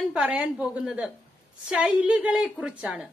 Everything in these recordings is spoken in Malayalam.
ഞാൻ പറയാൻ പോകുന്നത് ശൈലികളെ കുറിച്ചാണ്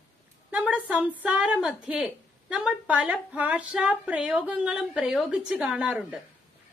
നമ്മുടെ സംസാര മധ്യേ നമ്മൾ പല ഭാഷാ പ്രയോഗങ്ങളും പ്രയോഗിച്ചു കാണാറുണ്ട്.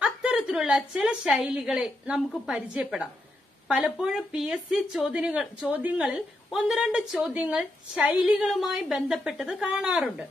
അത്തരത്തിലുള്ള ചില ശൈലികളെ നമുക്ക് പരിചയപ്പെടാം. പലപ്പോഴും പി എസ് സി ചോദ്യങ്ങൾ ചോദ്യങ്ങളിൽ ഒന്ന് രണ്ട് ചോദ്യങ്ങൾ ശൈലികളുമായി ബന്ധപ്പെട്ടത് കാണാറുണ്ട്.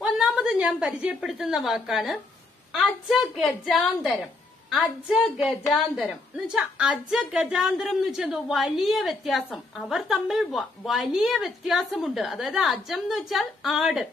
ഒന്നാമത് ഞാൻ പരിചയപ്പെടുത്തുന്ന വാക്കാണ് അജഗജാന്തരം. അജഗജാന്തരം. എന്ന് വെച്ചാൽ അജഗജാന്തരം എന്ന് വെച്ചാൽ എന്തോ വലിയ വ്യത്യാസം. അവർ തമ്മിൽ വലിയ വ്യത്യാസമുണ്ട്. അതായത് അജം എന്ന് വെച്ചാൽ ആട്.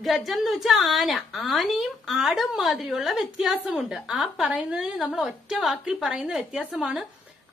ഗജം എന്ന് വെച്ചാൽ ആന. ആനയും ആടും മാതിരിയുള്ള വ്യത്യാസമുണ്ട്. ആ പറയുന്നതിന് നമ്മൾ ഒറ്റ വാക്കിൽ പറയുന്ന വ്യത്യാസമാണ്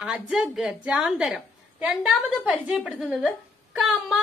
അജഗജാന്തരം. രണ്ടാമത് പരിചയപ്പെടുത്തുന്നത് കമ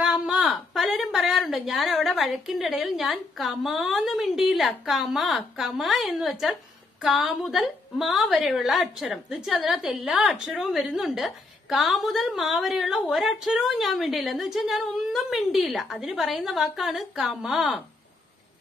കമ. പലരും പറയാറുണ്ട് ഞാൻ അവിടെ വഴക്കിന്റെ ഇടയിൽ ഞാൻ കമാന്ന് മിണ്ടിയില്ല. കമ കമ എന്ന് വെച്ചാൽ കാ മുതൽ മാ വരെയുള്ള അക്ഷരം. എന്ന് വെച്ചാൽ അതിനകത്ത് എല്ലാ അക്ഷരവും വരുന്നുണ്ട്. കാ മുതൽ മാ വരെയുള്ള ഒരക്ഷരവും ഞാൻ മിണ്ടിയില്ല. എന്ന് വെച്ചാൽ ഞാൻ ഒന്നും മിണ്ടിയില്ല. അതിന് പറയുന്ന വാക്കാണ് കമ.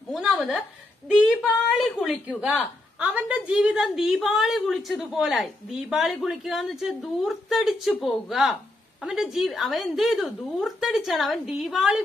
മൂന്നാമത് ദീപാളി കുളിക്കുക. അവന്റെ ജീവിതം ദീപാളി കുളിച്ചതുപോലായി. ദീപാളി കുളിക്കുക എന്ന് വെച്ചാൽ ദൂർത്തടിച്ചു പോവുക. അവന്റെ ജീവി അവൻ എന്ത് ചെയ്തു? ദൂർത്തടിച്ചാണ് അവൻ ദീപാളി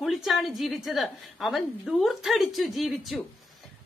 കുളിച്ചാണ് ജീവിച്ചത്. അവൻ ദൂർത്തടിച്ചു ജീവിച്ചു.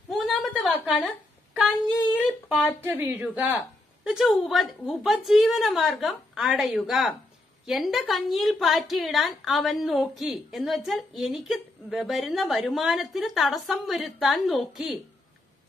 മൂന്നാമത്തെ വാക്കാണ് കഞ്ഞിയിൽ പാറ്റ വീഴുക. എന്നുവെച്ചാൽ ഉപ ഉപജീവന മാർഗം അടയുക. എന്റെ കഞ്ഞിയിൽ പാറ്റയിടാൻ അവൻ നോക്കി. എന്ന് വെച്ചാൽ എനിക്ക് വരുന്ന വരുമാനത്തിന് തടസ്സം വരുത്താൻ നോക്കി.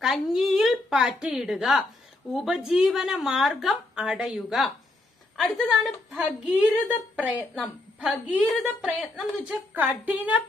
കഞ്ഞിയിൽ പാറ്റയിടുക. ഉപജീവന മാർഗം അടയുക. അടുത്തതാണ് ഭഗീരഥ പ്രയത്നം. ഭഗീരഥ പ്രയത്നം എന്ന് വെച്ചാൽ കഠിന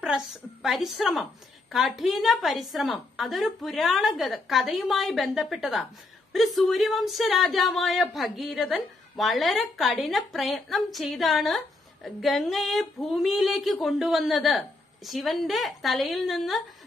പരിശ്രമം. കഠിന പരിശ്രമം. അതൊരു പുരാണ കഥയുമായി ബന്ധപ്പെട്ടതാ. ഒരു സൂര്യവംശ രാജാവായ ഭഗീരഥൻ വളരെ കഠിന പ്രയത്നം ചെയ്താണ് ഗംഗയെ ഭൂമിയിലേക്ക് കൊണ്ടുവന്നത്. ശിവന്റെ തലയിൽ നിന്ന്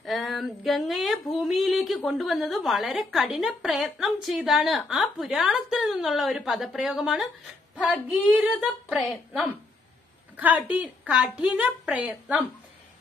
ഗംഗയെ ഭൂമിയിലേക്ക് കൊണ്ടുവന്നത് വളരെ കഠിന പ്രയത്നം ചെയ്താണ്. ആ പുരാണത്തിൽ നിന്നുള്ള ഒരു പദപ്രയോഗമാണ് ഭഗീരഥ പ്രയത്നം. കഠി- കഠിന പ്രയത്നം.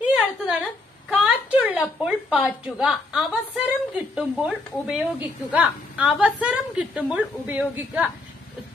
ഇനി അടുത്തതാണ് കാറ്റുള്ളപ്പോൾ പാറ്റുക അവസരം കിട്ടുമ്പോൾ ഉപയോഗിക്കുക. അവസരം കിട്ടുമ്പോൾ ഉപയോഗിക്കുക.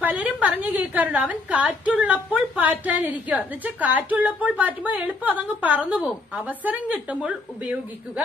പലരും പറഞ്ഞു കേൾക്കാറുണ്ട് അവൻ കാറ്റുള്ളപ്പോൾ പാറ്റാനിരിക്കുക. എന്ന് വെച്ചാൽ കാറ്റുള്ളപ്പോൾ പാറ്റുമ്പോൾ എളുപ്പം അതങ്ങ് പറന്നു പോകും അവസരം കിട്ടുമ്പോൾ ഉപയോഗിക്കുക.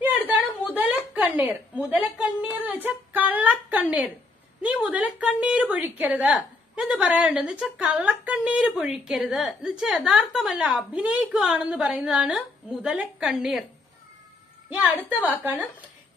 ഇനി അടുത്താണ് മുതലക്കണ്ണീർ. മുതലക്കണ്ണീർ എന്ന് വെച്ചാൽ കള്ളക്കണ്ണീർ. നീ മുതലക്കണ്ണീര് പൊഴിക്കരുത് എന്ന് പറയാറുണ്ട്. എന്ന് വെച്ചാൽ കള്ളക്കണ്ണീര് പൊഴിക്കരുത്. എന്ന് വെച്ചാൽ യഥാർത്ഥമല്ല. അഭിനയിക്കുകയാണെന്ന് പറയുന്നതാണ് മുതലക്കണ്ണീർ ഞാൻ അടുത്ത വാക്കാണ്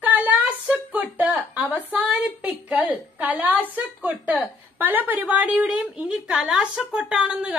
കലാശക്കൊട്ട് അവസാനിപ്പിക്കൽ. കലാശക്കൊട്ട്. പല പരിപാടിയുടെയും ഇനി കലാശക്കൊട്ടാണെന്ന്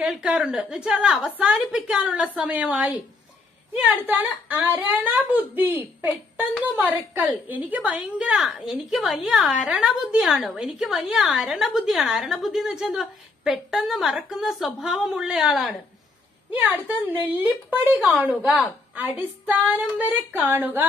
കേൾക്കാറുണ്ട്. എന്ന് വെച്ചാൽ അത് അവസാനിപ്പിക്കാനുള്ള സമയമായി. ഇനി അടുത്താണ് അരണബുദ്ധി. പെട്ടെന്ന് മറക്കൽ. എനിക്ക് ഭയങ്കര എനിക്ക് വലിയ അരണബുദ്ധിയാണ്. എനിക്ക് വലിയ അരണബുദ്ധിയാണ്. അരണബുദ്ധി എന്ന് വെച്ചാൽ എന്തുവാ? പെട്ടെന്ന് മറക്കുന്ന സ്വഭാവമുള്ളയാളാണ്. ഇനി അടുത്ത നെല്ലിപ്പടി കാണുക. അടിസ്ഥാനം വരെ കാണുക.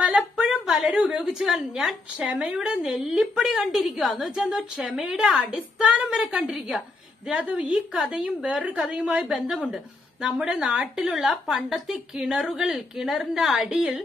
പലപ്പോഴും പലരും ഉപയോഗിച്ചു ഞാൻ ക്ഷമയുടെ നെല്ലിപ്പടി കണ്ടിരിക്കുക. എന്ന് വെച്ചാൽ എന്തോ ക്ഷമയുടെ അടിസ്ഥാനം വരെ കണ്ടിരിക്കുക. ഇതിനകത്ത് ഈ കഥയും വേറൊരു കഥയുമായി ബന്ധമുണ്ട്. നമ്മുടെ നാട്ടിലുള്ള പണ്ടത്തെ കിണറുകളിൽ കിണറിന്റെ അടിയിൽ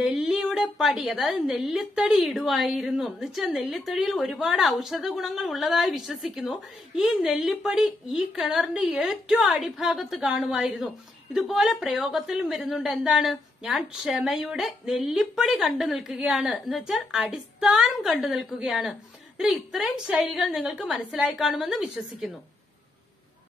നെല്ലിയുടെ പടി അതായത് നെല്ലിത്തടി ഇടുവായിരുന്നു. എന്ന് വെച്ചാൽ നെല്ലിത്തടിയിൽ ഒരുപാട് ഔഷധ ഗുണങ്ങൾ ഉള്ളതായി വിശ്വസിക്കുന്നു. ഈ നെല്ലിപ്പടി ഈ കിണറിന്റെ ഏറ്റവും അടിഭാഗത്ത് കാണുമായിരുന്നു. ഇതുപോലെ പ്രയോഗത്തിലും വരുന്നുണ്ട്. എന്താണ്? ഞാൻ ക്ഷമയുടെ നെല്ലിപ്പടി കണ്ടു നിൽക്കുകയാണ്. എന്ന് വെച്ചാൽ അടിസ്ഥാനം കണ്ടു നിൽക്കുകയാണ്. ഇത്രയും ശൈലികൾ നിങ്ങൾക്ക് മനസ്സിലായി കാണുമെന്ന് വിശ്വസിക്കുന്നു